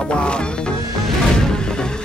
wah wah.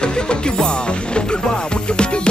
Wicky wicky wah, wicky wah, wicky wicky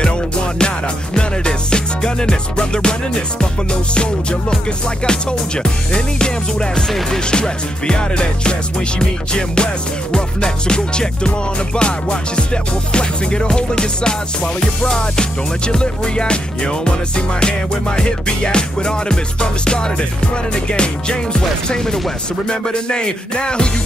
you don't want nada. None of this. Six gunning this, brother running this. Buffalo soldier. Look, it's like I told you. Any damsel that's in distress, be out of that dress when she meet Jim West. Rough neck, so go check the law on the by. Watch your step will flex and get a hole in your side. Swallow your pride. Don't let your lip react. You don't wanna see my hand where my hip be at. With Artemus from the start of this, running the game. James West, taming the West. So remember the name. Now who you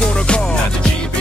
gonna call?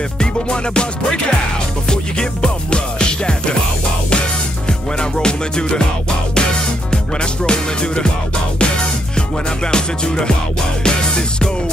With people wanna bust, break out before you get bum rushed at the Wild Wild West. when I roll into the Wild Wild West. when I stroll into the Wild Wild West. when I bounce into the Wild Wild West. Sisqo, Sisqo.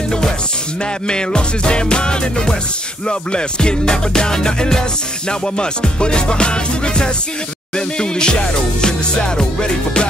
In the West, madman lost his damn mind in the West. Loveless, kidnapper down, nothing less. Now I must put his behind to the test. Then through the shadows, in the saddle, ready for battle.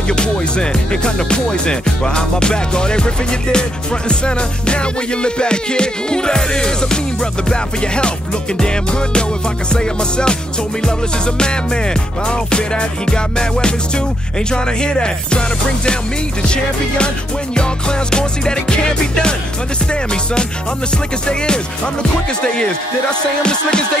All your poison, here come the poison. Behind my back, all that ripping you did, front and center. Now where you lip at, kid? Who that is? A mean brother, bad for your health. Looking damn good, though, if I can say it myself. Told me Loveless is a madman, but I don't fear that. He got mad weapons too, ain't trying to hear that. Trying to bring down me, the champion. When y'all clowns gon' see that it can't be done. Understand me, son, I'm the slickest they is. I'm the quickest they is. Did I say I'm the slickest they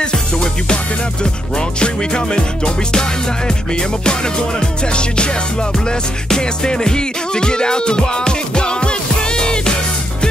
is? So if you barking up the wrong tree, we coming. Don't be starting nothing. Me and my partner gonna test your chest, loveless. Can't stand the heat to get out the wild, wild.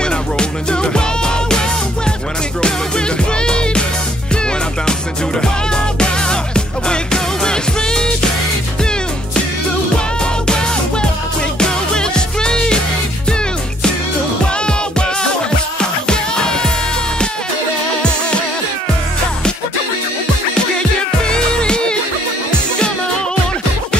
When I roll into the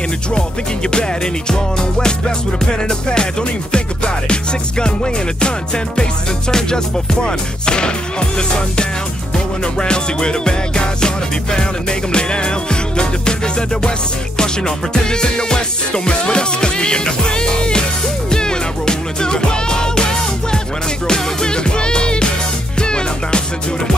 trying to draw, thinking you're bad. Any drawing on West best with a pen and a pad. Don't even think about it. Six gun weighing a ton, ten paces and turn just for fun. Sun up to sundown, rolling around, see where the bad guys are to be found and make them lay down. The defenders of the West, crushing on pretenders in the West. Don't mess with us, cause we in the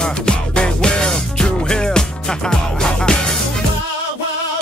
Uh, Big Will, Dru Hill.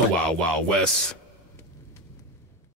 Wild Wild West.